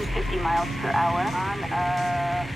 Suspect 50 miles per hour on uh,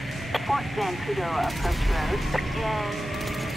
Fort Zancudo approach road in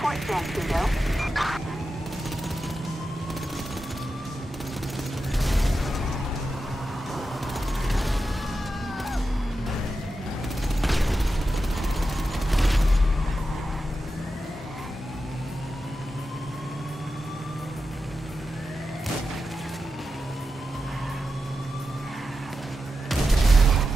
Fort Zancudo.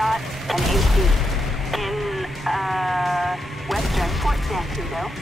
Got an AC in uh, western Fort Zancudo.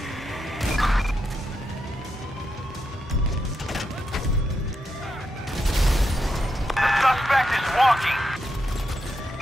The suspect is walking.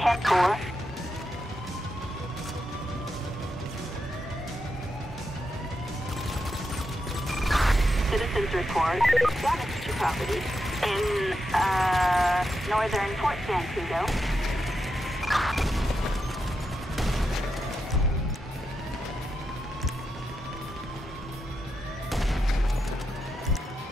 10-4. Citizens report damage to property in uh, northern Fort Zancudo.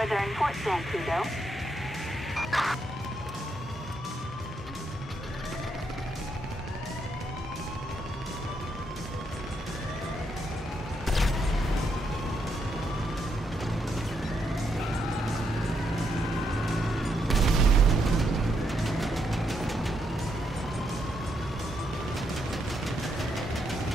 Northern Fort Zancudo.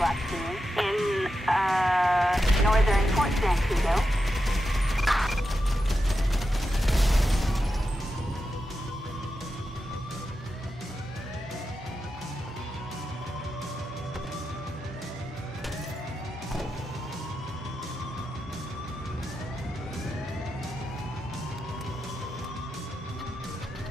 Last seen in uh, northern Fort Zancudo.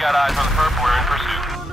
Got eyes on the perp. We're in pursuit.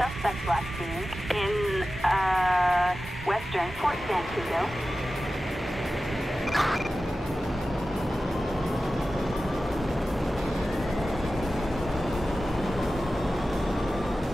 Suspect last seen in uh, western Fort Zancudo.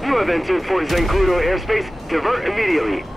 You have entered Fort Zancudo airspace. Divert immediately.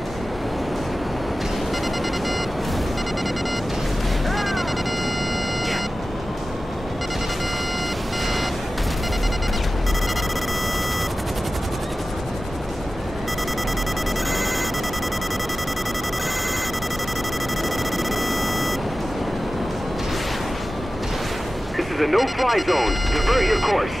Is zone. Divert your course.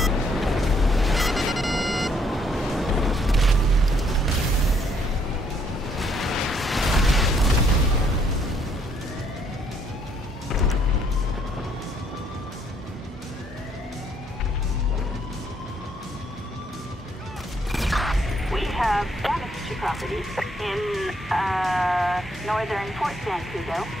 Northern Fort Zancudo. Suspect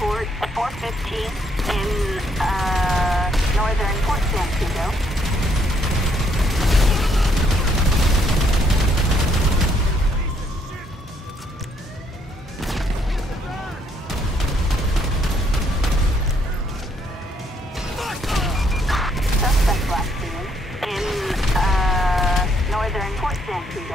Report 415 in uh, northern Fort Zancudo. Suspect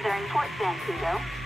northern Fort Zancudo.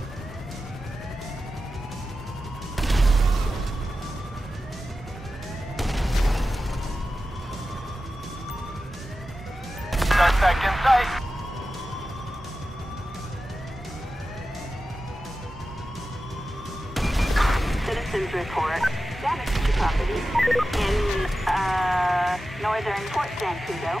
Zancudo.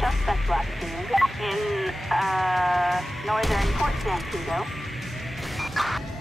Suspect last seen in uh, northern Port San I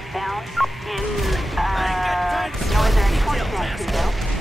Eastbound in uh, northern Fort Zancudo.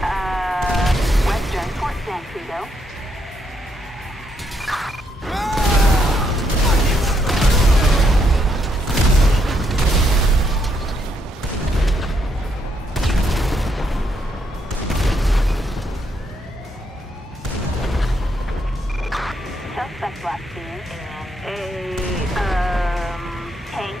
Last seen in a um, tank